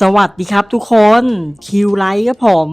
สวัสดีครับทุกคนคิวไลท์ครับผม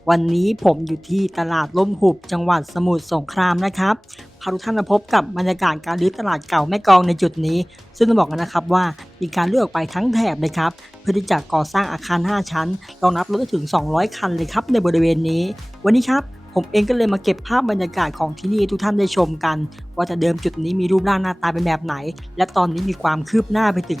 วันนี้ผมอยู่ที่ตลาดล่มหุบจังหวัดสมุทรสงครามนะครับพาทุกท่านมาพบกับบรรยากาศการรื้อตลาดเก่าแม่กองในจุดนี้ ซึ่งต้องบอกกันนะครับว่ามีการเลือกไปทั้งแถบเลยครับ เพื่อที่จะก่อสร้างอาคาร 5 ชั้นรองรับรถได้ถึง 200 คันเลยครับในบริเวณนี้ วันนี้ครับ ผมเองก็เลยมาเก็บภาพบรรยากาศของที่นี่ทุกท่านได้ชมกัน ว่าแต่เดิมจุดนี้มีรูปร่างหน้าตาเป็นแบบไหน และตอนนี้มีความคืบหน้าไปถึง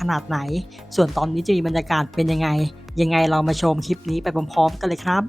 ขนาดไหน ส่วนตอนนี้จะมีบรรยากาศเป็นยังไง ยังไงเรามาชมคลิปนี้ไปพร้อมๆกันเลยครับ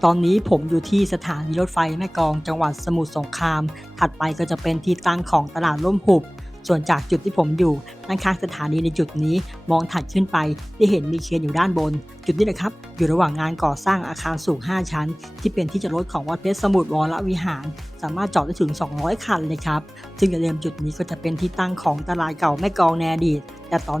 ตอนนี้ผมอยู่ที่สถานีรถไฟแม่กองจังหวัดสมุทรสงคราม ถัดไปก็จะเป็นที่ตั้งของตลาดร่มหุบ ส่วนจากจุดที่ผมอยู่ด้านข้างสถานีในจุดนี้มองถัดขึ้นไปได้เห็นมีเคนอยู่ด้านบน จุดนี้นะครับอยู่ระหว่างงานก่อสร้างอาคารสูง 5 ชั้น ที่เป็นที่จอดรถของวัดเพชรสมุทรวรวิหาร สามารถจอดได้ถึง 200 คันเลยครับ ซึ่งเดิมจุดนี้ก็จะเป็นที่ตั้งของตลาดเก่าแม่กองในอดีตแต่ตอน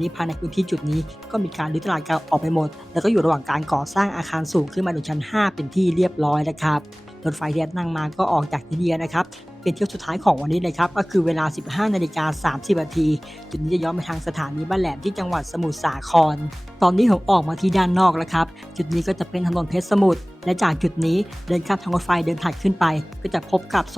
นี้ภายในพื้นที่จุดนี้ก็มีการรื้อตลาดเก่าออกไปหมด แล้วก็อยู่ระหว่างการก่อสร้างอาคารสูงขึ้นมาถึงชั้น 5 เป็นที่เรียบร้อยนะครับรถไฟที่นั่งมาก็ออกจากที่นี่นะครับ เป็นเที่ยวสุดท้ายของวันนี้เลยครับ ก็คือเวลา 15นาฬิกา30นาทีจุดนี้จะย้อนไปทางสถานีบ้านแหลมที่จังหวัดสมุทรสาคร ตอนนี้ผมออกมาที่ด้านนอกแล้วครับ จุดนี้ก็จะเป็นถนนเพชรสมุทรและจากจุดนี้เดินข้ามทางรถไฟเดินถัดขึ้นไป ก็จะพบกับซ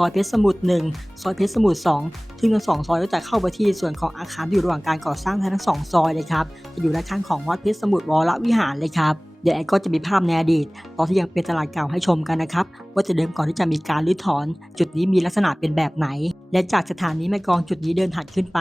อยเพชรสมุทร1ซอยเพชรสมุทร2ซึ่งทั้งสองซอยก็จะเข้าไปที่ส่วนของอาคารที่อยู่ระหว่างการก่อสร้างทั้งสองซอยเลยครับจะอยู่ด้านข้างของวัดเพชรสมุทรวรวิหารเลยครับ ดี๋ยวแอดก็จะมีภาพในอดีต ตอนที่ยังเป็นตลาดเก่าให้ชมกันนะครับ ว่าจะเดิมก่อนที่จะมีการรื้อถอน จุดนี้มีลักษณะเป็นแบบไหน และจากสถานีแม่กองจุดนี้เดินถัดขึ้นไป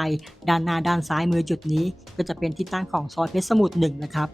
ด้านหน้าด้านซ้ายมือจุดนี้ ก็จะเป็นที่ตั้งของซอยเพชรสมุทรหนึ่งนะครับ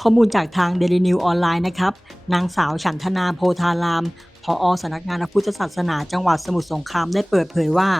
ข้อมูลจากทาง Daily New ออนไลน์นะครับ นางสาวฉันธนาโพธารามผอสำนักงานพระพุทธศาสนาจังหวัดสมุทรสงครามได้เปิดเผยว่า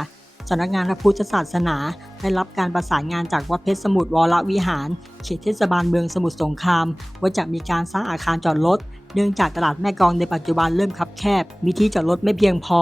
สำนักงานพระพุทธศาสนา ได้รับการประสานงานจากวัดเพชรสมุทรวรวิหาร เขตเทศบาลเมืองสมุทรสงคราม ว่าจะมีการสร้างอาคารจอดรถ เนื่องจากตลาดแม่กองในปัจจุบันเริ่มคับแคบ มีที่จอดรถไม่เพียงพอ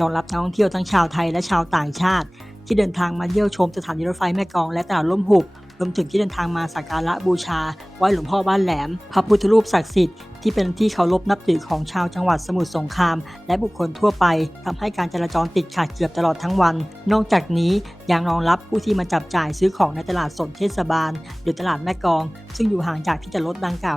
รองรับนักท่องเที่ยวทั้งชาวไทยและชาวต่างชาติ ที่เดินทางมาเยี่ยวชมสถานีรถไฟแม่กองและตลาดล่มหุบ รวมถึงที่เดินทางมาสักการะบูชาไหว้หลวงพ่อบ้านแหลม พระพุทธรูปศักดิ์สิทธิ์ที่เป็นที่เคารพนับถือของชาวจังหวัดสมุทรสงคราม และบุคคลทั่วไปทำให้การจราจรติดขัดเกือบตลอดทั้งวัน นอกจากนี้ยังรองรับผู้ที่มาจับจ่ายซื้อของในตลาดสดเทศบาล หรือตลาดแม่กอง ซึ่งอยู่ห่างจากที่จอดรถดังกล่าว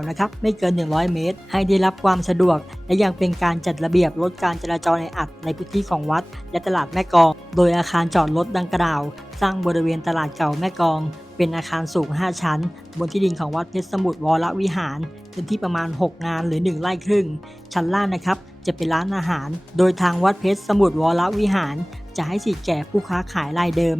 นะครับไม่เกิน 100 เมตร ให้ได้รับความสะดวก และยังเป็นการจัดระเบียบลดการจราจรในอัดในพื้นที่ของวัด และตลาดแม่กอง โดยอาคารจอดรถดังกล่าว สร้างบริเวณตลาดเก่าแม่กอง เป็นอาคารสูง 5 ชั้น บนที่ดินของวัดเพชรสมุทรวรวิหารพื้นที่ประมาณ 6 งานหรือ 1 ไร่ครึ่ง ชั้นล่างนะครับ จะเป็นร้านอาหาร โดยทางวัดเพชรสมุทรวรวิหาร จะให้สิทธิ์แก่ผู้ค้าขายรายเดิม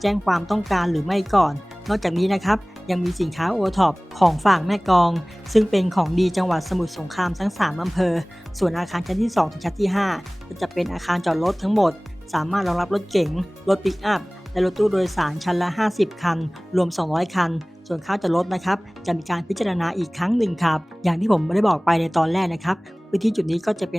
แจ้งความต้องการหรือไม่ก่อน นอกจากนี้นะครับยังมีสินค้าโอท็อปของฝากแม่กอง ซึ่งเป็นของดีจังหวัดสมุทรสงครามทั้ง 3 อำเภอ ส่วนอาคารชั้นที่ 2 ถึงชั้นที่ 5 จะเป็นอาคารจอดรถทั้งหมด สามารถรองรับรถเก๋ง รถปิกอัพ และรถตู้โดยสารชั้นละ 50 คัน รวม 200 คัน ส่วนค่าจอดรถนะครับ จะมีการพิจารณาอีกครั้งหนึ่งครับ อย่างที่ผมได้บอกไปในตอนแรกนะครับพื้นที่จุดนี้ก็จะเป็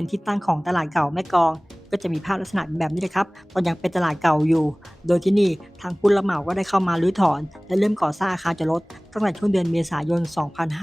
นที่ตั้งของตลาดเก่าแม่กองก็จะมีภาพลักษณะแบบนี้นะครับ ตอนยังเป็นตลาดเก่าอยู่ โดยที่นี่ทางผู้รับเหมาก็ได้เข้ามารื้อถอน และเริ่มก่อสร้างอาคารจอดรถตั้งแต่ช่วงเดือนเมษายน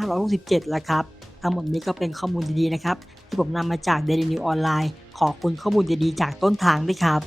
2567 แล้วครับ ทั้งหมดนี้ก็เป็นข้อมูลดีๆนะครับ ที่ผมนำมาจาก Daily New ออนไลน์ขอบคุณข้อมูลดีๆ จากต้นทางด้วยครับ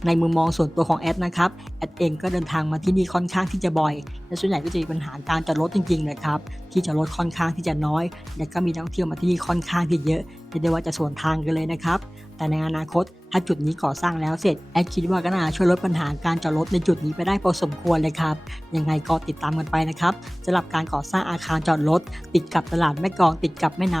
ในมุมมองส่วนตัวของแอดนะครับแอดเองก็เดินทางมาที่นี่ค่อนข้างที่จะบ่อย และส่วนใหญ่ก็จะมีปัญหาการจอดรถจริงๆนะครับที่จอดรถค่อนข้างที่จะน้อย และก็มีนักท่องเที่ยวมาที่นี่ค่อนข้างที่เยอะเรียกได้ว่าจะสวนทางกันเลยนะครับแต่ในอนาคต ถ้าจุดนี้ก่อสร้างแล้วเสร็จแอดคิดว่าก็น่าช่วยลดปัญหาการจอดรถในจุดนี้ไปได้พอสมควรเลยครับ ยังไงก็ติดตามกันไปนะครับสำหรับการก่อสร้างอาคารจอดรถติดกับตลาดแม่กองติดกับแม่น้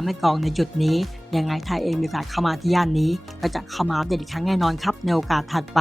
ำแม่กองในจุดนี้ ยังไงถ้าเองมีโอกาสเข้ามาที่ย่านนี้ ก็จะเข้ามาอัปเดตอีกครั้งแน่นอนครับในโอกาสถัดไป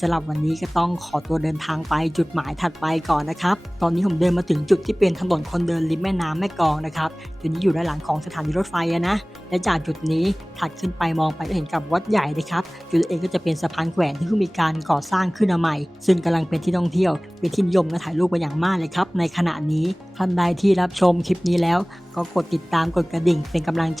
สำหรับวันนี้ก็ต้องขอตัวเดินทางไปจุดหมายถัดไปก่อนนะครับตอนนี้ผมเดินมาถึงจุดที่เป็นถนนคนเดินริมแม่น้ำแม่กองนะครับจุดนี้อยู่ด้านหลังของสถานีรถไฟอะนะและจากจุดนี้ถัดขึ้นไปมองไปก็เห็นกับวัดใหญ่นะครับจุดเองก็จะเป็นสะพานแขวนที่เพิ่งมีการก่อสร้างขึ้นมาใหม่ ซึ่งกำลังเป็นที่ท่องเที่ยว เป็นที่นิยมและถ่ายรูปกันอย่างมากเลยครับ ในขณะนี้ท่านใดที่รับชมคลิปนี้แล้ว ก็กดติดตามกดกระดิ่ง เป็นกำลังใ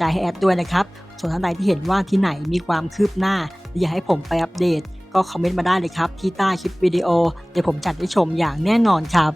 จให้แอดด้วยนะครับ ส่วนท่านใดที่เห็นว่าที่ไหนมีความคืบหน้าออยากให้ผมไปอัปเดต ก็คอมเมนต์มาได้เลยครับที่ใต้คลิปวิดีโอเดี๋ยวผมจัดให้ชมอย่างแน่นอนครับ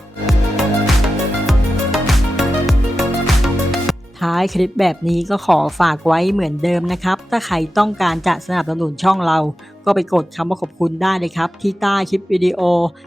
คลิปแบบนี้ก็ขอฝากไว้เหมือนเดิมนะครับ ถ้าใครต้องการจะสนับสนุนช่องเราก็ไปกดคำว่าขอบคุณได้เลยครับ ที่ใต้คลิปวิดีโอ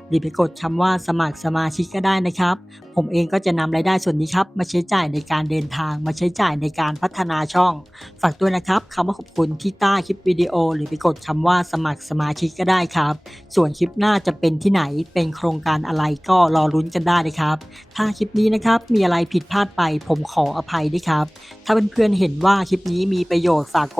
หรือไปกดคำว่าสมัครสมาชิกก็ได้นะครับ ผมเองก็จะนำรายได้ส่วนนี้ครับ มาใช้จ่ายในการเดินทาง มาใช้จ่ายในการพัฒนาช่อง ฝากด้วยนะครับคำว่าขอบคุณที่ใต้คลิปวิดีโอ หรือไปกดคำว่าสมัครสมาชิกก็ได้ครับ ส่วนคลิปหน้าจะเป็นที่ไหนเป็นโครงการอะไรก็รอลุ้นกันได้เลยครับ ถ้าคลิปนี้นะครับมีอะไรผิดพลาดไป ผมขออภัยด้วยครับ ถ้าเพื่อนๆเห็นว่าคลิปนี้มีประโยชน์ฝากก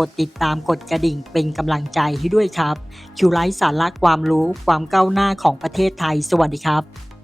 ดติดตามกดกระดิ่งเป็นกำลังใจให้ด้วยครับคิวไลท์สาระความรู้ความก้าวหน้าของประเทศไทย สวัสดีครับ